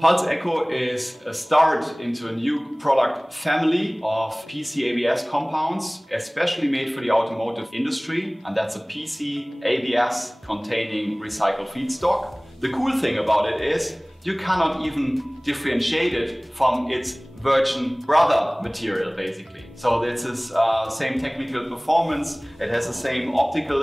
Pulse Eco is a start into a new product family of PC ABS compounds, especially made for the automotive industry, and that's a PC ABS containing recycled feedstock. The cool thing about it is you cannot even differentiate it from its virgin brother material basically. So this is uh, same technical performance, it has the same optical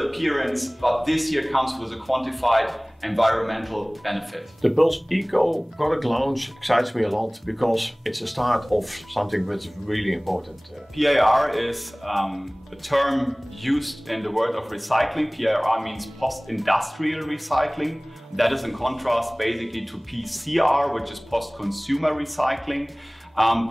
appearance, but this here comes with a quantified environmental benefit. The Pulse Eco product launch excites me a lot because it's a start of something that's really important. PIR is um, a term used in the world of recycling. PIR means post-industrial recycling. That is in contrast basically to PCR, which is post-consumer recycling. Um,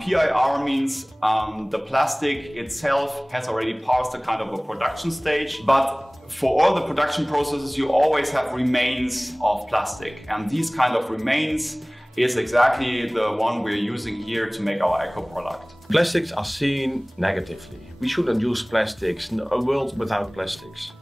PIR means um, the plastic itself has already passed a kind of a production stage, but for all the production processes, you always have remains of plastic. And these kind of remains is exactly the one we're using here to make our eco product. Plastics are seen negatively. We shouldn't use plastics, a world without plastics.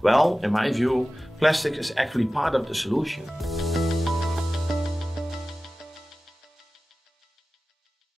Well, in my view, plastic is actually part of the solution.